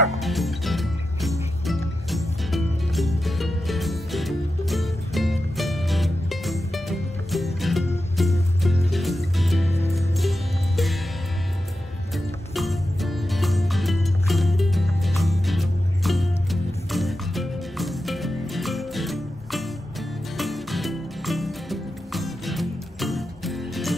Yeah.